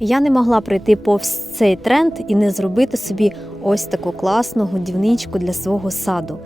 Я не могла пройти повз цей тренд і не зробити собі ось таку класну годівничку для свого саду.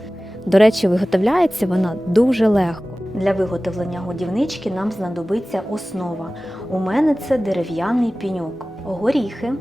До речі, виготовляється вона дуже легко. Для виготовлення годівнички нам знадобиться основа. У мене це дерев'яний піньок, горіхи, е,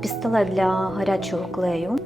пістолет для гарячого клею,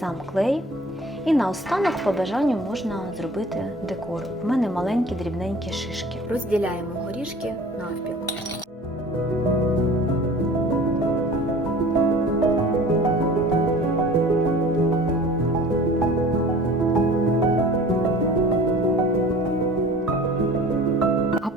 сам клей. І наостанок, по бажанню, можна зробити декор. У мене маленькі дрібненькі шишки. Розділяємо горішки навпіл.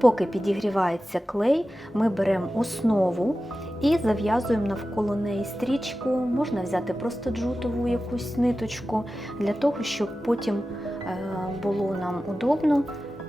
Поки підігрівається клей, ми беремо основу і зав'язуємо навколо неї стрічку. Можна взяти просто джутову якусь ниточку для того, щоб потім е, було нам удобно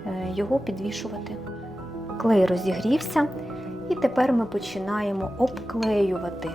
е, його підвішувати. Клей розігрівся, і тепер ми починаємо обклеювати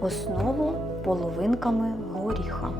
основу половинками горіха.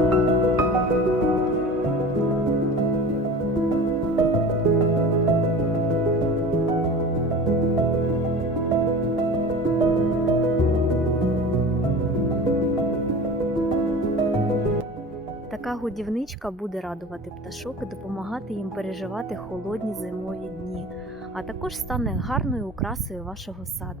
Така годівничка буде радувати пташок і допомагати їм переживати холодні зимові дні, а також стане гарною украсою вашого саду.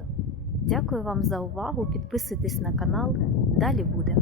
Дякую вам за увагу! Підписуйтесь на канал, далі буде.